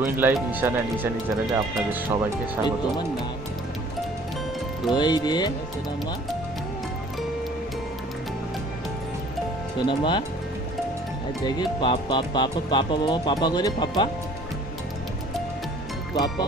Twin live Ishan and Ishani চ্যানেলে আপনাদের সবাইকে স্বাগত। সোনামা। দেখি পাপা পাপা পাপা বাবা পাপা করে পাপা। পাপা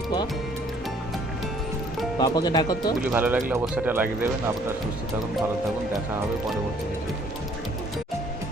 পাপাকে ডাকো তো। ভালো লাগলে অবশ্যই এটা লাগিয়ে দেবেন। আপনারা সুস্থ থাকুন ভালো থাকুন। দেখা হবে পরবর্তী ভিডিওতে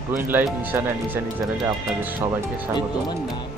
twin live Ishan and Ishani চ্যানেলে আপনাদের সবাইকে স্বাগত। তোমার নাম?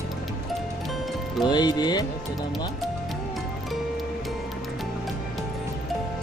কই রে সোনামা।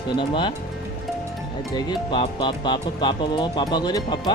সোনামা আর দেখি পাপা পাপা পাপা বাবা পাপা করে পাপা।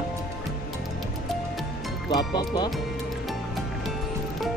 পাপা পা।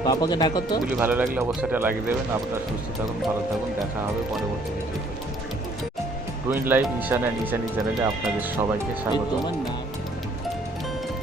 পাপাকে ডাকো তো। ভালো লাগলে অবশ্যই এটা লাগিয়ে দেবেন। আপনারা সুস্থ থাকুন ভালো থাকুন। দেখা হবে পরবর্তী twin live Ishan and Ishani চ্যানেলে আপনাদের সবাইকে স্বাগত। তোমার নাম।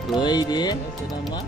কই রে সোনামা।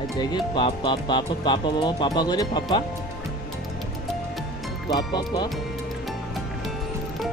আর দেখি, পাপা পাপা পাপা, বাবা, পাপা করে, পাপা। পাপা, পা।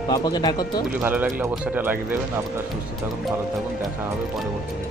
পাপাকে ডাকো তো। ভালো লাগলে অবশ্যই লাগিয়ে দেবেন। আপনারা সুস্থ থাকুন, ভালো থাকুন, দেখা হবে পরবর্তী ভিডিওতে